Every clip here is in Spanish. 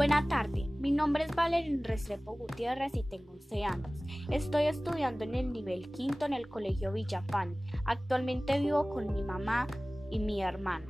Buena tarde, mi nombre es Valerín Restrepo Gutiérrez y tengo 11 años. Estoy estudiando en el nivel quinto en el Colegio Villafán. Actualmente vivo con mi mamá y mi hermano.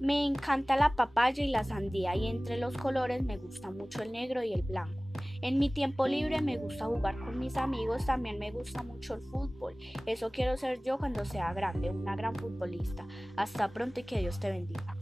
Me encanta la papaya y la sandía y entre los colores me gusta mucho el negro y el blanco. En mi tiempo libre me gusta jugar con mis amigos, también me gusta mucho el fútbol. Eso quiero ser yo cuando sea grande, una gran futbolista. Hasta pronto y que Dios te bendiga.